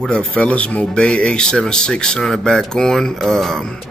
What up, fellas? Mobay 876 signing back on. Um,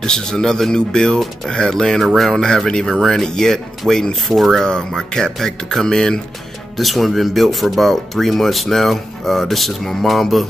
this is another new build I had laying around. I haven't even ran it yet. Waiting for uh, my cap pack to come in. This one been built for about three months now. Uh, this is my Mamba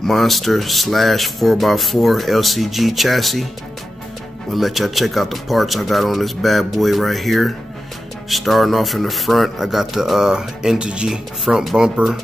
Monster slash 4x4 LCG chassis. We'll let y'all check out the parts I got on this bad boy right here. Starting off in the front, I got the uh, Integy front bumper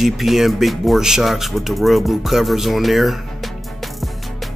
GPM big bore shocks with the royal blue covers on there.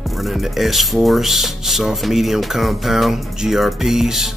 Running the S-Force soft medium compound GRPs.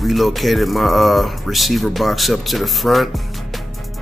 Relocated my uh, receiver box up to the front.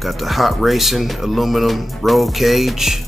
Got the Hot Racing aluminum roll cage.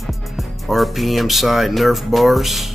RPM side Nerf bars.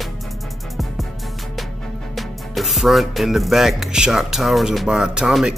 The front and the back shock towers are by Atomic.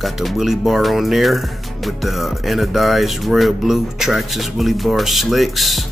Got the wheelie bar on there with the anodized royal blue Traxxas Wheelie Bar Slicks,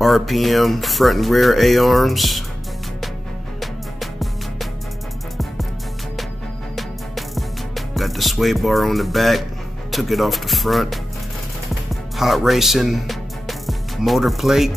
RPM front and rear A-arms, got the sway bar on the back, took it off the front, hot racing motor plate,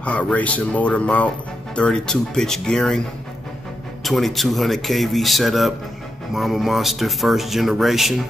hot racing motor mount, 32 pitch gearing, 2200 kV setup, Mamba Monster first generation.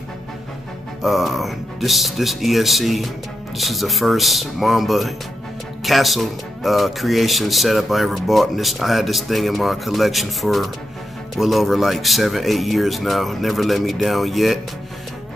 Uh, this this ESC, this is the first Mamba castle uh, creation setup I ever bought, and this I had this thing in my collection for well over like seven, eight years now. Never let me down yet.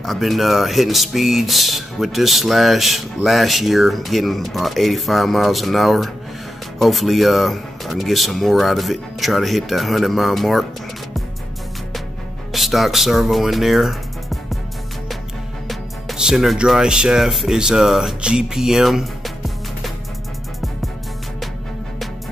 I've been uh, hitting speeds with this slash last year, getting about 85 miles an hour. Hopefully, uh, I can get some more out of it. Try to hit that 100 mile mark stock servo in there. Center drive shaft is a GPM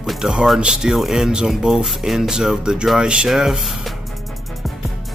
with the hardened steel ends on both ends of the drive shaft.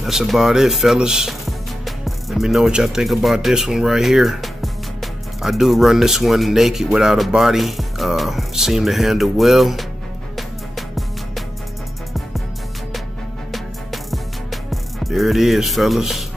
That's about it, fellas. Let me know what y'all think about this one right here. I do run this one naked without a body. Uh, seem to handle well. There it is, fellas.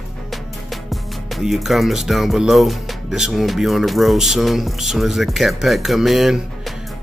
Leave your comments down below. This one will be on the road soon. As soon as that cap pack come in,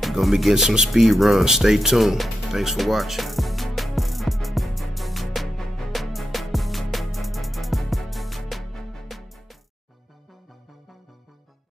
we're gonna be getting some speed runs. Stay tuned. Thanks for watching.